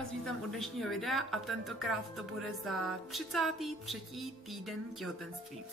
vás vítám u dnešního videa a tentokrát to bude za 33. týden těhotenství.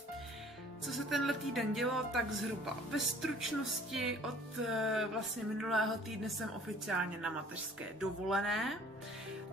Co se tenhle týden dělo, tak zhruba ve stručnosti od eh, vlastně minulého týdne jsem oficiálně na mateřské dovolené,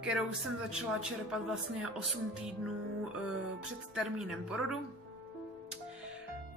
kterou jsem začala čerpat vlastně 8 týdnů eh, před termínem porodu.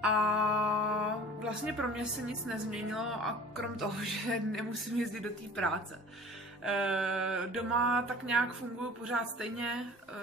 A vlastně pro mě se nic nezměnilo a krom toho, že nemusím jezdit do té práce. Eh, doma tak nějak funguju pořád stejně. Eh,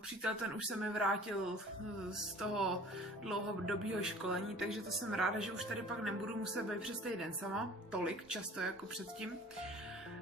přítel ten už se mi vrátil eh, z toho dlouhodobého školení, takže to jsem ráda, že už tady pak nebudu muset být přes týden sama, tolik často jako předtím.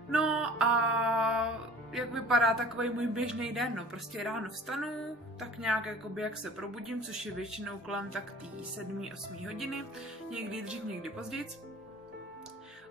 No a jak vypadá takový můj běžný den, no prostě ráno vstanu, tak nějak jakoby jak se probudím, což je většinou kolem tak tý 7-8 hodiny, někdy dřív, někdy později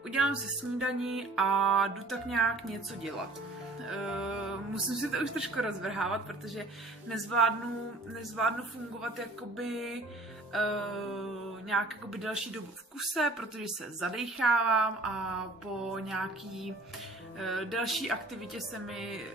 udělám si snídaní a jdu tak nějak něco dělat. Uh, musím si to už trošku rozvrhávat, protože nezvládnu, nezvládnu fungovat jakoby uh, nějak jakoby další dobu v kuse, protože se zadechávám a po nějaký uh, další aktivitě se mi,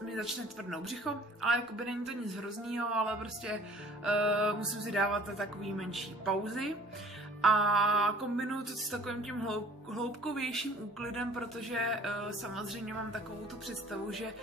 uh, mi začne tvrdnout břicho, ale jakoby není to nic hroznýho, ale prostě uh, musím si dávat takový menší pauzy. A kombinuju to s takovým tím hloub, hloubkovějším úklidem, protože uh, samozřejmě mám takovou tu představu, že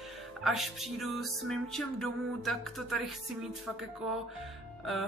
až přijdu s mým čem domů, tak to tady chci mít fakt jako uh,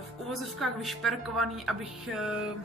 v uvozovkách vyšperkovaný, abych uh,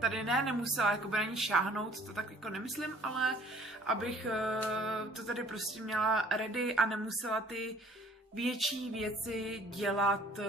tady ne, nemusela jako na ní šáhnout, to tak jako nemyslím, ale abych uh, to tady prostě měla ready a nemusela ty větší věci dělat uh,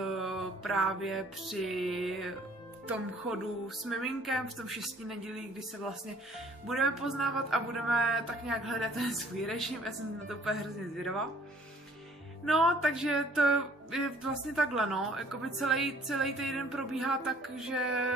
právě při tom chodu s miminkem v tom šestí nedělí, kdy se vlastně budeme poznávat a budeme tak nějak hledat ten svůj režim. Já jsem na to úplně hrozně zvědavá. No, takže to je vlastně takhle, no. Jakoby celý, celý týden probíhá tak, že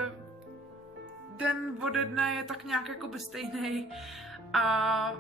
den ode dne je tak nějak jakoby stejný a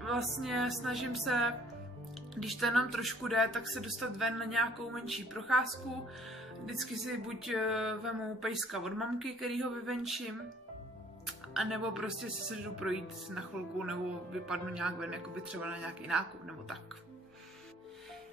vlastně snažím se, když to jenom trošku jde, tak se dostat ven na nějakou menší procházku, Vždycky si buď uh, vemu pejska od mamky, který ho vyvenčím, a nebo prostě si se jdu projít na chvilku, nebo vypadnu nějak ven, jako by třeba na nějaký nákup, nebo tak.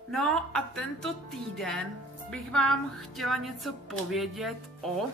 No a tento týden bych vám chtěla něco povědět o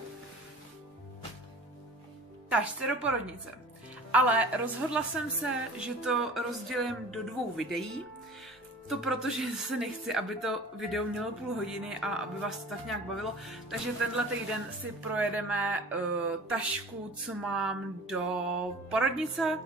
tašce do porodnice. Ale rozhodla jsem se, že to rozdělím do dvou videí, to proto, že se nechci, aby to video mělo půl hodiny a aby vás to tak nějak bavilo. Takže tenhle týden si projedeme uh, tašku, co mám do porodnice.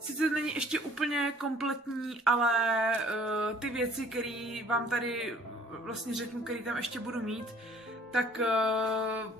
Sice to není ještě úplně kompletní, ale uh, ty věci, které vám tady vlastně řeknu, které tam ještě budu mít, tak uh,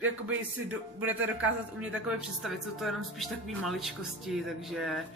jakoby si do, budete dokázat u mě takové představit, co to je jenom spíš takové maličkosti, takže,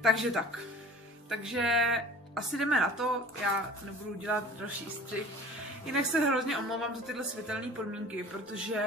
takže tak. Takže asi jdeme na to, já nebudu dělat další střih. Jinak se hrozně omlouvám za tyhle světelné podmínky, protože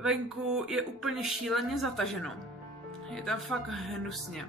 venku je úplně šíleně zataženo. Je tam fakt hnusně.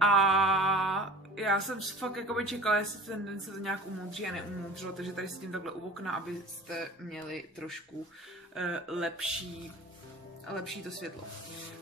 A já jsem fakt jakoby čekala, jestli ten den se to nějak umoudří a neumoudřilo, takže tady s tím takhle u okna, abyste měli trošku uh, lepší lepší to světlo.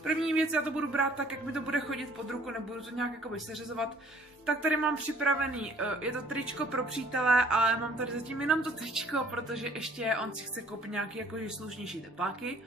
První věc, já to budu brát tak, jak mi to bude chodit pod ruku, nebudu to nějak jakoby seřezovat. Tak tady mám připravený, eh, je to tričko pro přítele, ale mám tady zatím jenom to tričko, protože ještě on si chce koupit nějaký jakože slušnější tepláky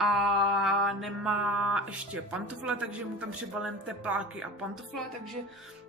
a nemá ještě pantofle, takže mu tam přibalím tepláky a pantofle, takže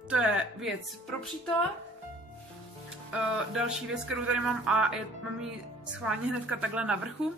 to je věc pro přítele. Uh, další věc, kterou tady mám a je, mám ji schválně hnedka takhle na vrchu,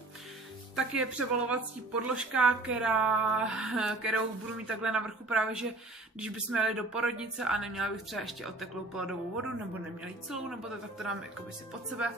tak je převalovací podložka, která, kterou budu mít takhle na vrchu právě, že když bychom jeli do porodnice a neměla bych třeba ještě oteklou plodovou vodu, nebo neměli celou, nebo to tak to dám jakoby si pod sebe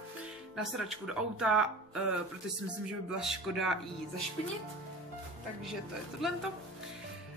na sedačku do auta, uh, protože si myslím, že by byla škoda jí zašpinit. Takže to je tohle.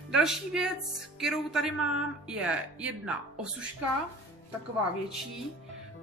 Další věc, kterou tady mám, je jedna osuška, taková větší,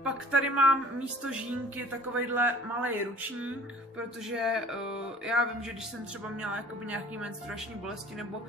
pak tady mám místo žínky takovejhle malý ručník, protože uh, já vím, že když jsem třeba měla jakoby nějaký menstruační bolesti nebo,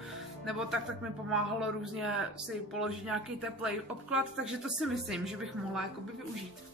nebo tak, tak mi pomáhalo různě si položit nějaký teplý obklad, takže to si myslím, že bych mohla jakoby využít.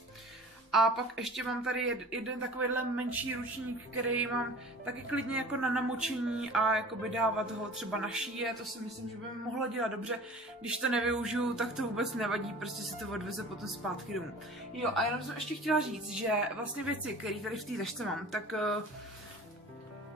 A pak ještě mám tady jeden takovýhle menší ručník, který mám taky klidně jako na namočení a jakoby dávat ho třeba na šíje, to si myslím, že by mi mohlo dělat dobře. Když to nevyužiju, tak to vůbec nevadí, prostě si to odveze potom zpátky domů. Jo, a jenom jsem ještě chtěla říct, že vlastně věci, které tady v té tašce mám, tak uh,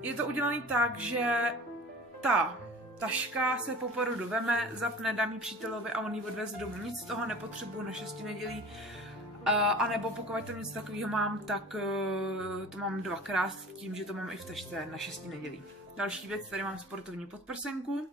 je to udělané tak, že ta taška se po porodu veme, zapne, dám jí přítelovi a on ji odveze domů. Nic z toho nepotřebuju na šesti nedělí. Uh, a nebo pokud tam něco takového mám, tak uh, to mám dvakrát tím, že to mám i v tašce na šesti nedělí. Další věc, tady mám sportovní podprsenku.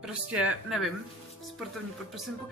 Prostě, nevím, sportovní podprsenku.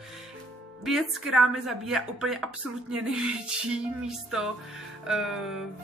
Věc, která mi zabíjí úplně absolutně největší místo uh,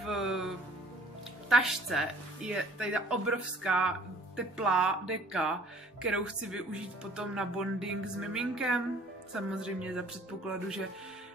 v tašce, je tady ta obrovská teplá deka, kterou chci využít potom na bonding s miminkem samozřejmě za předpokladu, že,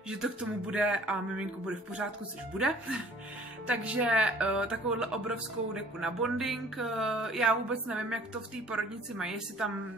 že to k tomu bude a miminko bude v pořádku, což bude. Takže uh, takovouhle obrovskou deku na bonding. Uh, já vůbec nevím, jak to v té porodnici mají, jestli tam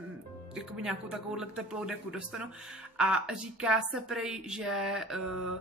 jakoby nějakou takovouhle teplou deku dostanu. A říká se prej, že uh,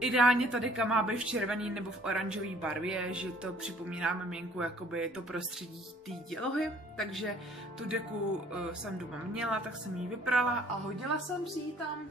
Ideálně ta deka má být v červený nebo v oranžové barvě, že to připomíná miminku jakoby to prostředí té dělohy, takže tu deku uh, jsem doma měla, tak jsem ji vyprala a hodila jsem si ji tam.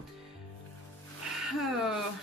Uh,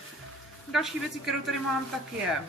další věci, kterou tady mám, tak je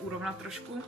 urovnat trošku.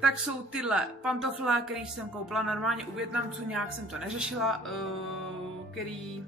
Tak jsou tyhle pantofle, které jsem koupila normálně u Větnamců, nějak jsem to neřešila, uh, který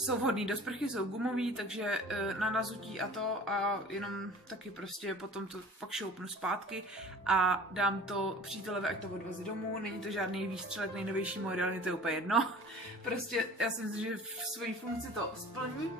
jsou vhodný do sprchy, jsou gumový, takže e, na nazutí a to a jenom taky prostě potom to pak šoupnu zpátky a dám to přítelovi, ať to odveze domů. Není to žádný výstřelek, nejnovější model, je to úplně jedno. Prostě já si myslím, že v svojí funkci to splní.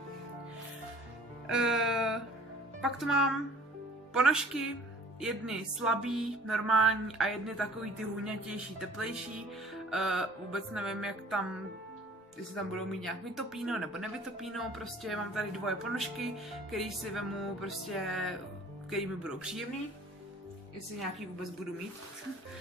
E, pak tu mám ponožky, jedny slabý, normální a jedny takový ty hůňatější, teplejší. Uh, vůbec nevím, jak tam jestli tam budou mít nějak vytopíno nebo nevytopíno, prostě mám tady dvoje ponožky, který si vemu prostě, který mi budou příjemný, jestli nějaký vůbec budu mít.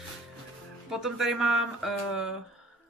Potom tady mám uh,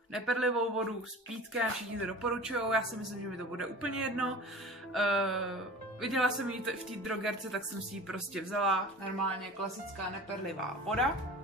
neperlivou vodu s pítkem, všichni to doporučují, já si myslím, že mi to bude úplně jedno. Uh, viděla jsem ji v té drogerce, tak jsem si ji prostě vzala, normálně klasická neperlivá voda.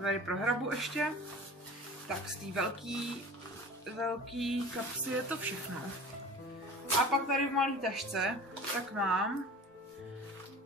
Tady pro hrabu ještě. Tak z té velký, velký kapsy je to všechno. A pak tady v malé tašce, tak mám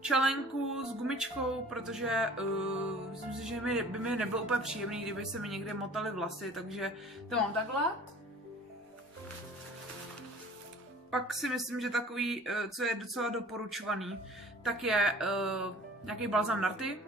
čelenku s gumičkou, protože uh, myslím si, že mi, by mi nebylo úplně příjemný, kdyby se mi někde motaly vlasy, takže to mám takhle. Pak si myslím, že takový, uh, co je docela doporučovaný, tak je uh, nějaký balzam na rty,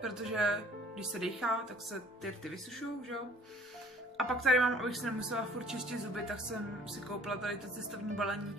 protože když se dýchá, tak se ty rty vysušují, že jo? A pak tady mám, abych si nemusela furt čistit zuby, tak jsem si koupila tady to cestovní balení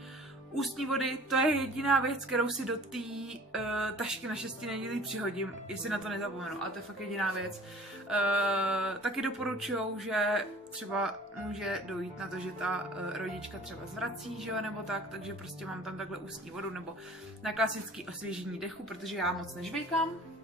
ústní vody. To je jediná věc, kterou si do té uh, tašky na šesti nedělí přihodím, jestli na to nezapomenu. A to je fakt jediná věc. Uh, taky doporučují, že třeba může dojít na to, že ta uh, rodička třeba zvrací, že jo, nebo tak, takže prostě mám tam takhle ústní vodu, nebo na klasický osvěžení dechu, protože já moc nežvejkám.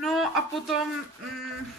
No a potom... Mm,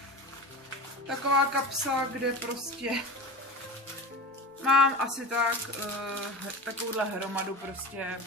taková kapsa, kde prostě mám asi tak uh, takovouhle hromadu prostě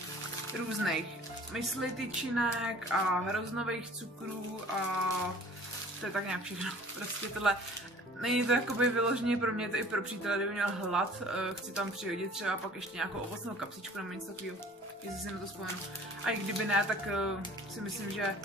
různých mysli tyčinek a hroznových cukrů a to je tak nějak všechno. Prostě tohle není to jakoby vyloženě pro mě, to i pro přítele, kdyby měl hlad, uh, chci tam přihodit třeba pak ještě nějakou ovocnou kapsičku nebo něco takového, jestli si na to vzpomenu. A i kdyby ne, tak uh, si myslím, že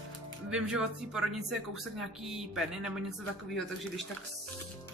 vím, že od té porodnice je kousek nějaký peny nebo něco takového, takže když tak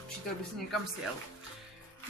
přítel by si někam sjel.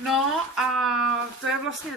No a to je vlastně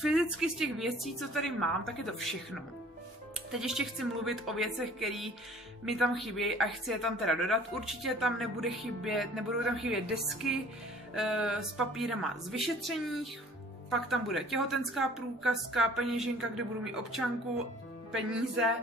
fyzicky z těch věcí, co tady mám, tak je to všechno. Teď ještě chci mluvit o věcech, které mi tam chybějí a chci je tam teda dodat. Určitě tam nebude chybět, nebudou tam chybět desky e, s papírama z vyšetřeních, pak tam bude těhotenská průkazka, peněženka, kde budu mít občanku, peníze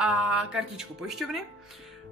a kartičku pojišťovny.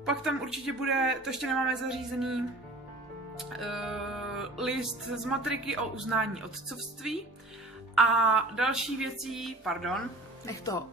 Pak tam určitě bude, to ještě nemáme zařízený, uh, list z matriky o uznání otcovství a další věcí, pardon, nech to,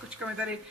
kočka mi tady uh,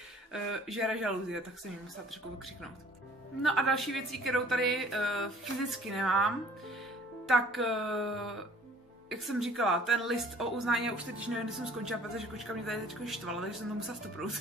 žere žaluzie, tak jsem jim musela trošku vykřiknout. No a další věcí, kterou tady uh, fyzicky nemám, tak uh, jak jsem říkala, ten list o uznání, už teď nevím, kdy jsem skončila, protože kočka mě tady teď štvala, takže jsem to musela stopnout.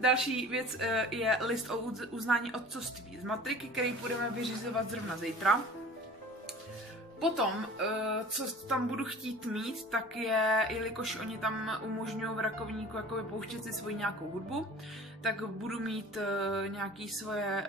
Další věc uh, je list o uznání otcovství z matriky, který budeme vyřizovat zrovna zítra. Potom, eh, co tam budu chtít mít, tak je, jelikož oni tam umožňují v rakovníku jako pouštět si svoji nějakou hudbu, tak budu mít uh, nějaký svoje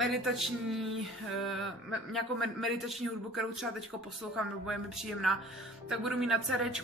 meditační, uh, nějakou meditační hudbu, kterou třeba teď poslouchám, nebo je mi příjemná, tak budu mít na CD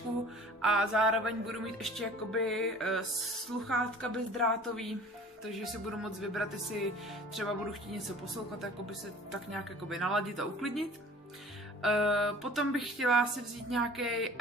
a zároveň budu mít ještě jakoby uh, sluchátka bezdrátový, takže si budu moc vybrat, jestli třeba budu chtít něco poslouchat, jakoby se tak nějak jakoby naladit a uklidnit. Uh, potom bych chtěla si vzít nějaký uh,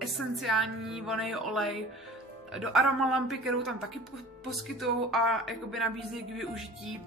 esenciální vonej olej do aromalampy, kterou tam taky poskytují a jakoby nabízejí k využití.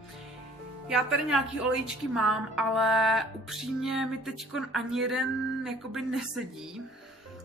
Já tady nějaký olejčky mám, ale upřímně mi teď ani jeden jakoby nesedí,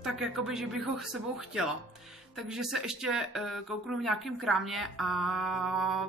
tak jakoby, že bych ho s sebou chtěla. Takže se ještě uh, kouknu v nějakém krámě a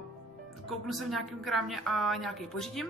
kouknu se v nějakém krámě a nějaký pořídím.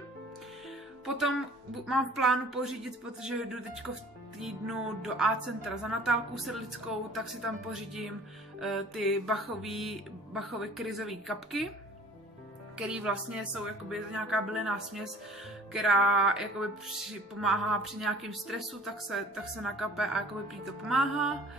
Potom mám v plánu pořídit, protože jdu teď v týdnu do A centra za Natálkou Sedlickou, tak si tam pořídím uh, ty bachové krizové kapky, které vlastně jsou jakoby nějaká bylinná směs, která jakoby při, pomáhá při nějakém stresu, tak se, tak se nakape a jakoby prý to pomáhá.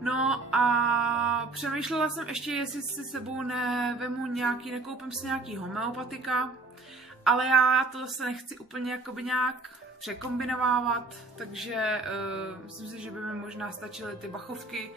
No a přemýšlela jsem ještě, jestli si sebou nevemu nějaký, nekoupím si nějaký homeopatika, ale já to zase nechci úplně jakoby nějak překombinovávat, takže uh, myslím si, že by mi možná stačily ty bachovky.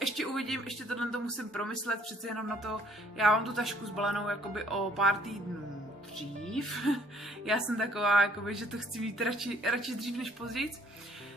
Ještě uvidím, ještě tohle to musím promyslet, přece jenom na to, já mám tu tašku zbalenou jakoby o pár týdnů dřív. já jsem taková, jakoby, že to chci mít radši, radši dřív než později.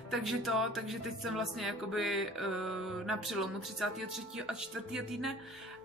Takže to, takže teď jsem vlastně jakoby uh, na přelomu 33. a 4. týdne,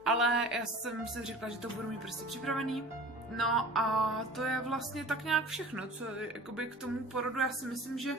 ale já jsem si řekla, že to budu mít prostě připravený No a to je vlastně tak nějak všechno, co jakoby k tomu porodu, já si myslím, že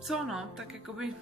co no, tak jakoby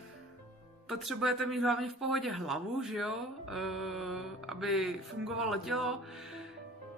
potřebujete mít hlavně v pohodě hlavu, že jo, uh, aby fungovalo tělo,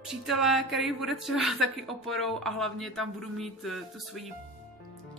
přítele, který bude třeba taky oporou a hlavně tam budu mít uh, tu svoji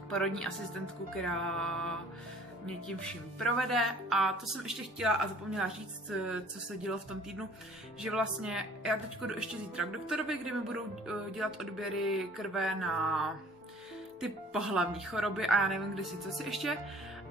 porodní asistentku, která mě tím vším provede. A to jsem ještě chtěla a zapomněla říct, eh, co se dělo v tom týdnu, že vlastně já teď jdu ještě zítra k doktorovi, kdy mi budou eh, dělat odběry krve na ty pohlavní choroby a já nevím, kdy si co si ještě.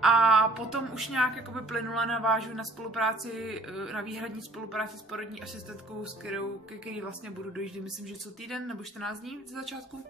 A potom už nějak jakoby plynule navážu na spolupráci, eh, na výhradní spolupráci s porodní asistentkou, s kterou, ke který vlastně budu dojíždět, myslím, že co týden nebo 14 dní ze začátku.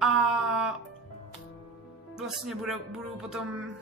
A vlastně budu, budu potom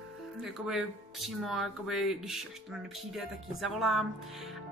jakoby přímo, jakoby, když až to na mě přijde, tak ji zavolám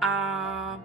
a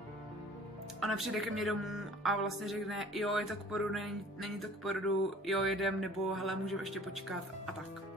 ona přijde ke mně domů a vlastně řekne, jo, je to k porodu, není, není to k porodu, jo, jedem, nebo hele, můžeme ještě počkat a tak.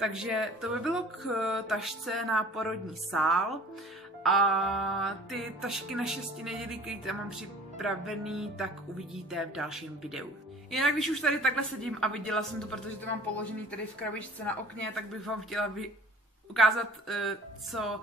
Takže to by bylo k tašce na porodní sál a ty tašky na šesti nedělí, které tam mám připravený, tak uvidíte v dalším videu. Jinak, když už tady takhle sedím a viděla jsem to, protože to mám položený tady v krabičce na okně, tak bych vám chtěla vy... ukázat, eh, co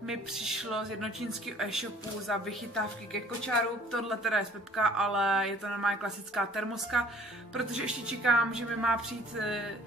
mi přišlo z jednočínského e-shopu za vychytávky ke kočáru. Tohle teda je z Pepka, ale je to normálně klasická termoska, protože ještě čekám, že mi má přijít eh,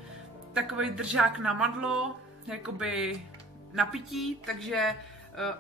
takový držák na madlo, jakoby na pití, takže eh,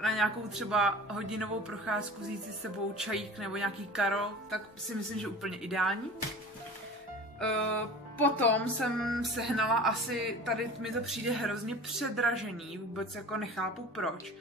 na nějakou třeba hodinovou procházku vzít si sebou čajík nebo nějaký karo, tak si myslím, že úplně ideální. Eh, potom jsem sehnala asi, tady mi to přijde hrozně předražený, vůbec jako nechápu proč,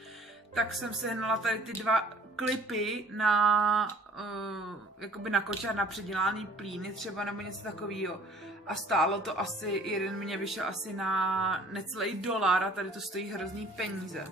tak jsem sehnala tady ty dva klipy na, uh, jakoby na kočár, na předělaný plíny třeba nebo něco takového. A stálo to asi, jeden mě vyšel asi na necelý dolar a tady to stojí hrozný peníze.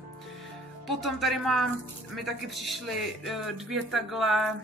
Potom tady mám, mi taky přišly uh, dvě takhle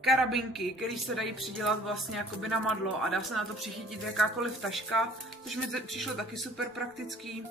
karabinky, které se dají přidělat vlastně jakoby na madlo a dá se na to přichytit jakákoliv taška, což mi přišlo taky super praktický.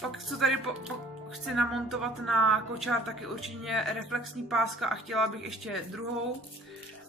Pak co tady po, po, chci namontovat na kočár, taky určitě reflexní páska a chtěla bych ještě druhou.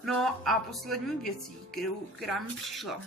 No a poslední věcí, kterou, která mi přišla,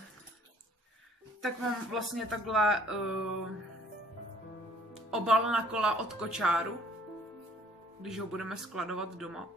tak mám vlastně takhle uh, obal na kola od kočáru, když ho budeme skladovat doma.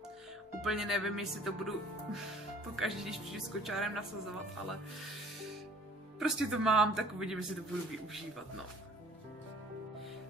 Úplně nevím, jestli to budu po každý, když přijdu s kočárem nasazovat, ale prostě to mám, tak uvidím, jestli to budu využívat, no.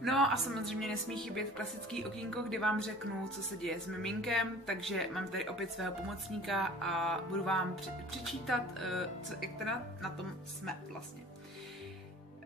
No a samozřejmě nesmí chybět klasický okýnko, kdy vám řeknu, co se děje s miminkem, takže mám tady opět svého pomocníka a budu vám přečítat, eh, co, jak teda na tom jsme vlastně.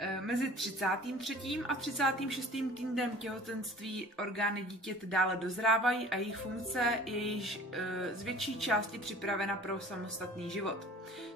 Eh, mezi 33. a 36. týdnem těhotenství orgány dítěte dále dozrávají a jejich funkce je již eh, z větší části připravena pro samostatný život.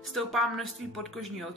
Stoupá množství podkožního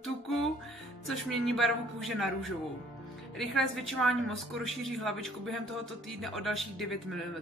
tuku, což mění barvu kůže na růžovou. Rychlé zvětšování mozku rozšíří hlavičku během tohoto týdne o dalších 9 mm.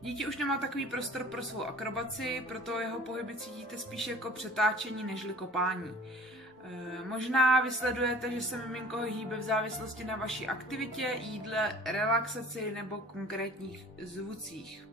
Dítě už nemá takový prostor pro svou akrobaci, proto jeho pohyby cítíte spíše jako přetáčení nežli kopání. E, možná vysledujete, že se miminko hýbe v závislosti na vaší aktivitě, jídle, relaxaci nebo konkrétních zvucích.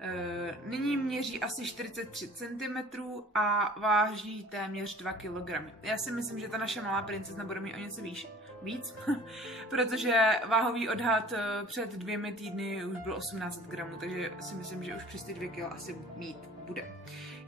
E, nyní měří asi 43 cm a váží téměř 2 kg. Já si myslím, že ta naše malá princezna bude mít o něco výš, víc, protože váhový odhad eh, před dvěmi týdny už byl 18 gramů, takže si myslím, že už přes ty 2 kg asi mít bude.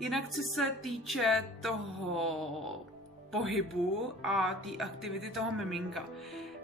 Jinak co se týče toho pohybu a té aktivity toho miminka,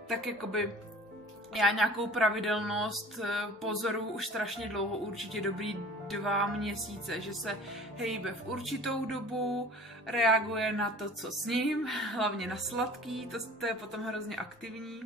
tak jakoby já nějakou pravidelnost eh, pozoru už strašně dlouho, určitě dobrý dva měsíce, že se hejbe v určitou dobu, reaguje na to, co s ním, hlavně na sladký, to, to je potom hrozně aktivní.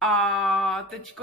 A teď,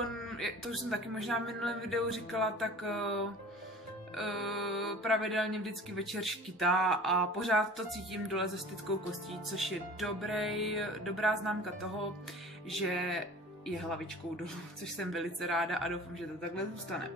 to už jsem taky možná v minulém videu říkala, tak uh, uh, pravidelně vždycky večer škytá a pořád to cítím dole ze styckou kostí, což je dobrý, dobrá známka toho, že je hlavičkou dolů, což jsem velice ráda a doufám, že to takhle zůstane.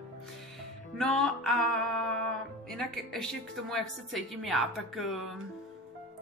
No a jinak ještě k tomu, jak se cítím já, tak uh,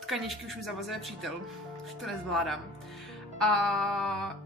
tkaničky už mi zavazuje přítel, už to nezvládám. A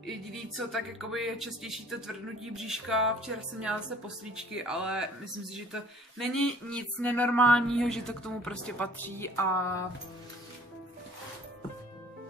jediný, co tak jakoby je častější to tvrdnutí bříška. Včera jsem měla zase poslíčky, ale myslím si, že to není nic nenormálního, že to k tomu prostě patří a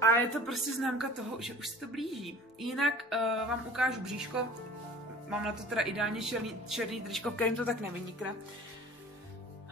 a je to prostě známka toho, že už se to blíží. Jinak uh, vám ukážu bříško. Mám na to teda ideálně černý, černý tričko, v kterém to tak nevynikne.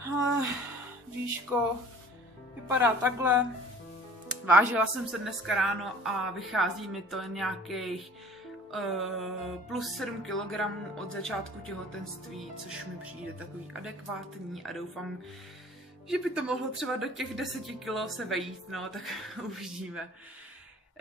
Uh, bříško vypadá takhle. Vážila jsem se dneska ráno a vychází mi to nějakých uh, plus 7 kg od začátku těhotenství, což mi přijde takový adekvátní a doufám, že by to mohlo třeba do těch 10 kg se vejít, no, tak uvidíme.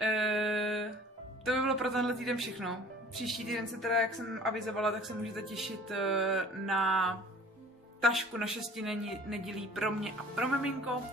E, to by bylo pro tenhle týden všechno. Příští týden se teda, jak jsem avizovala, tak se můžete těšit e, na tašku na šesti nedělí pro mě a pro miminko.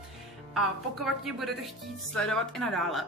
A pokud mě budete chtít sledovat i nadále,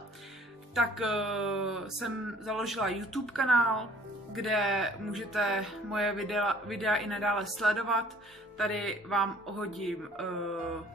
tak uh, jsem založila YouTube kanál, kde můžete moje videa, videa i nadále sledovat. Tady vám ohodím uh,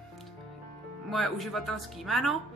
moje uživatelské jméno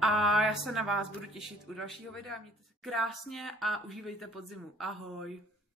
a já se na vás budu těšit u dalšího videa. Mějte krásně a užívejte podzimu. Ahoj!